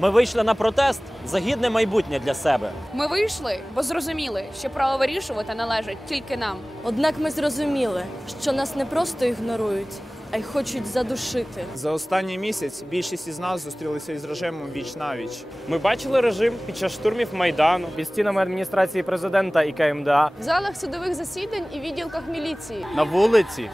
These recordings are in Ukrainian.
Ми вийшли на протест за гідне майбутнє для себе. Ми вийшли, бо зрозуміли, що право вирішувати належить тільки нам. Однак ми зрозуміли, що нас не просто ігнорують, а й хочуть задушити. За останній місяць більшість із нас зустрілися із режимом віч навіч. Ми бачили режим під час штурмів Майдану, під стінами адміністрації президента і КМДА, В залах судових засідань і відділках міліції. на вулиці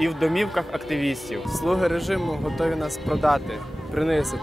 і в домівках активістів. Слуги режиму готові нас продати, принизити,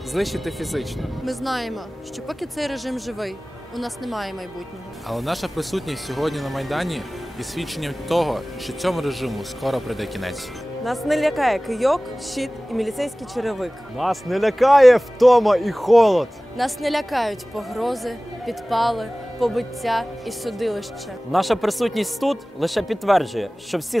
знищити фізично. Ми знаємо, що поки цей режим живий, у нас немає майбутнього. Але наша присутність сьогодні на Майдані є свідченням того, що цьому режиму скоро прийде кінець. Нас не лякає кийок, щит і міліцейський черевик. Нас не лякає втома і холод. Нас не лякають погрози, підпали, побиття і судилище. Наша присутність тут лише підтверджує, що всі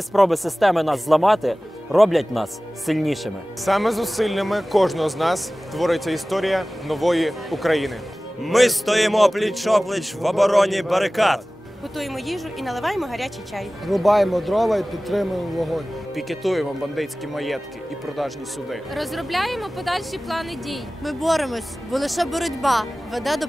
спроби системи нас зламати роблять нас сильнішими. Саме зусиллями кожного з нас твориться історія нової України. Ми стоїмо пліч-опліч в обороні барикад. Готуємо їжу і наливаємо гарячий чай. Рубаємо дрова і підтримуємо вогонь. Пікетуємо бандитські маєтки і продажні суди. Розробляємо подальші плани дій. Ми боремось, бо лише боротьба веде до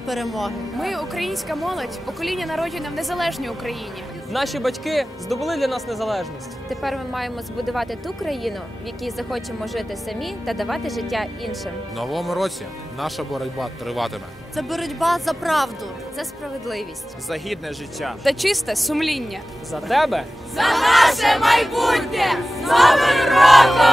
перемоги. Ми, українська молодь, покоління народжене в незалежній Україні. Наші батьки здобули для нас незалежність. Тепер ми маємо збудувати ту країну, в якій захочемо жити самі та давати життя іншим. В новому році наша боротьба триватиме. Це боротьба за правду. За справедливість. За гідне життя. Та чисте сумління. За тебе За наше майбутнє! З Новим!